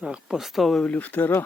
Так, поставив люфтера.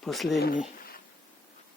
Последній.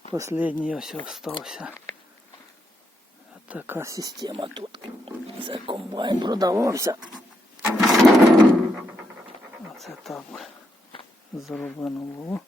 Последній ось остався. Така система тут. Це комбайн продавався. Оце так зроблено було.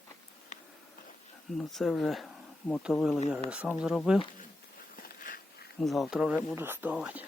Ну це вже мотовило я вже сам зробив. Завтра вже буду ставити.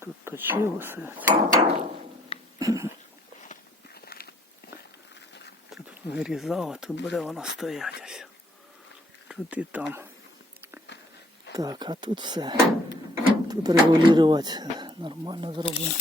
Тут точило все. Тут буде воно стоять ось. Тут і там. Так, а тут все. Тут регулювати нормально зроблено.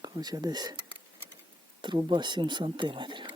Короче, десь труба 7 сантиметрів.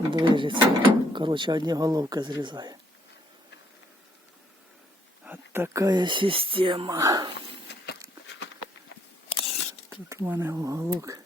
Движеться. Короче, одні головки зрізає. Вот такая система. Тут у мене уголок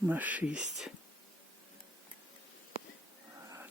на 6.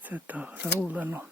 Це так зроблено.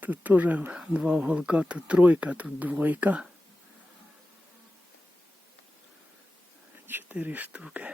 Тут теж два уголка, тут тройка, тут двойка. Чотири штуки.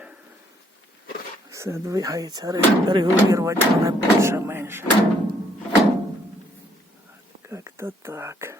Все двигається, ре- регулювати вона більше менше. Как-то так.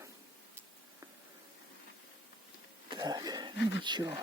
Так, нічого.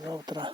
Завтра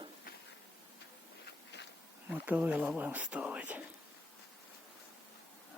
мотовила будемо ставити.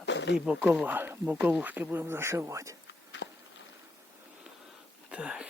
А тоді бокова. Боковушки будемо зашивати. Так.